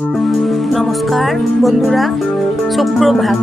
নমস্কার, বন্ধুরা, সুপ্রভাত।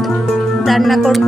রান্না করব।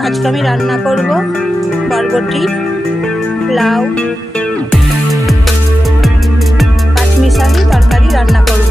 আজকে আমি রান্না করব বরবটি, লাউ, পাঁচমিশালি তরকারি রান্না করব।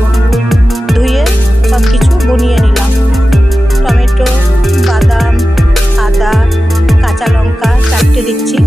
ধুয়ে সব কিছু বনিয়ে নিলাম। টমেটো, বাদাম, আদা, কাঁচা লঙ্কা চারটে দিচ্ছি।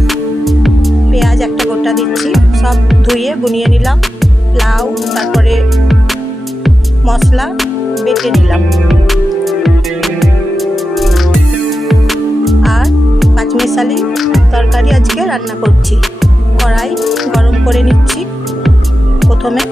পেঁয়াজ একটা গোটা দিচ্ছি। সব ধুয়ে বুনিয়ে নিলাম। লাউ, তারপরে মশলা বেটে নিলাম। আর পাঁচমিশালি তরকারি আজকে রান্না করছি। কড়াই গরম করে নিচ্ছি। প্রথমে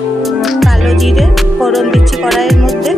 কালো জিরে ফোড়ন দিচ্ছি কড়াইয়ের মধ্যে।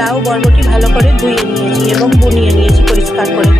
লাউ বরবটি ভালো করে ধুয়ে নিয়েছি এবং বুনিয়ে নিয়েছি পরিষ্কার করে।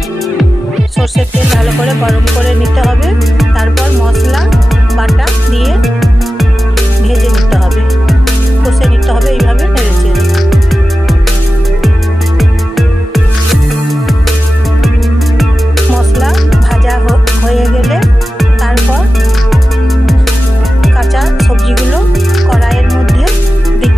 সর্ষের তেল ভালো করে গরম করে নিতে হবে।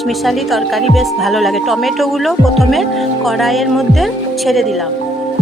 পাঁচমিশালি তরকারি বেশ ভালো লাগে। টমেটোগুলো প্রথমে কড়াইয়ের মধ্যে ছেড়ে দিলাম।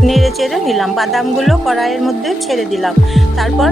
নেড়ে চেড়ে নিলাম। বাদামগুলো কড়াইয়ের মধ্যে ছেড়ে দিলাম। তারপর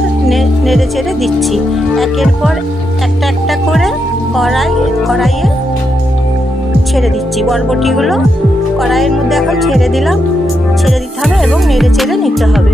নেড়ে চেড়ে দিচ্ছি। একের পর একটা একটা করে কড়াই, কড়াইয়ে ছেড়ে দিচ্ছি। বরবটিগুলো কড়াইয়ের মধ্যে এখন ছেড়ে দিলাম। ছেড়ে দিতে হবে এবং নেড়ে চেড়ে নিতে হবে।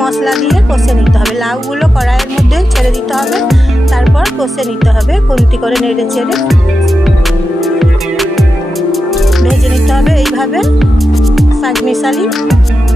মশলা দিয়ে কষে নিতে হবে। লাউগুলো কড়াইয়ের মধ্যে ছেড়ে দিতে হবে। তারপর কষে নিতে হবে। কুন্তি করে নেড়ে চেড়ে ভেজে নিতে হবে এইভাবে। পাঁচমিশালি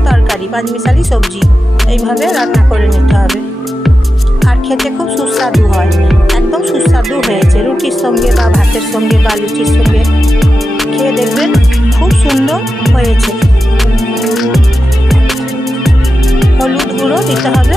তরকারি, পাঁচমিশালি, সবজি, এইভাবে রান্না করে নিতে হবে। আর খেতে খুব সুস্বাদু হয়, একদম সুস্বাদু হয়েছে। রুটির সঙ্গে বা ভাতের সঙ্গে বা লুচির সঙ্গে খেয়ে দেখবেন খুব সুন্দর হয়েছে। হলুদ গুঁড়ো দিতে হবে,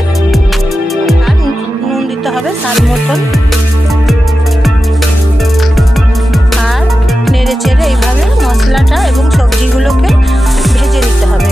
আর নুন দিতে হবে স্বাদ মতন। নেড়ে চেড়ে এইভাবে মশলাটা এবং সবজিগুলোকে ভেজে নিতে হবে।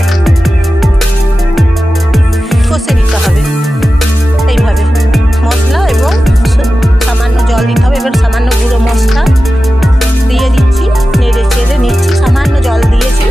কষে নিতে হবে। এইভাবে মশলা এবং সামান্য জল দিতে হবে। এবার সামান্য গুঁড়ো মশলা দিয়ে দিচ্ছি, নেড়ে চেড়ে নিচ্ছি। সামান্য জল দিয়েছি।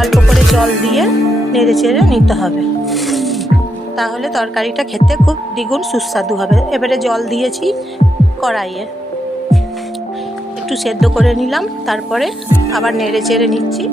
অল্প করে জল দিয়ে নেড়ে চেড়ে নিতে হবে। তাহলে তরকারিটা খেতে খুব দ্বিগুণ সুস্বাদু হবে। এবারে জল দিয়েছি কড়াইয়ে। একটু সেদ্ধ করে নিলাম, তারপরে আবার নেড়ে চেড়ে নিচ্ছি।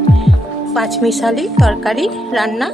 পাঁচমিশালি তরকারি রান্না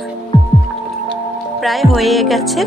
প্রায় হয়ে গেছে।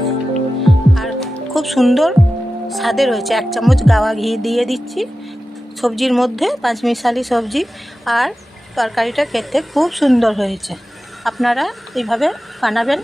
আর খুব সুন্দর স্বাদের হয়েছে এক চামচ গাওয়া ঘি দিয়ে দিচ্ছি সবজির মধ্যে, পাঁচমিশালি সবজি। আর তরকারিটা খেতে খুব সুন্দর হয়েছে। আপনারা এইভাবে বানাবেন।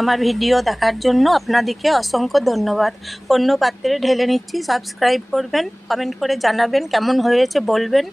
আমার ভিডিও দেখার জন্য আপনাদেরকে অসংখ্য ধন্যবাদ। অন্য পাত্রে ঢেলে নিচ্ছি সাবস্ক্রাইব করবেন কমেন্ট করে জানাবেন কেমন হয়েছে, বলবেন।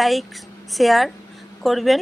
লাইক শেয়ার করবেন।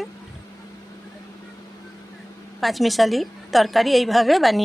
পাঁচমিশালি তরকারি এইভাবে বানিয়ে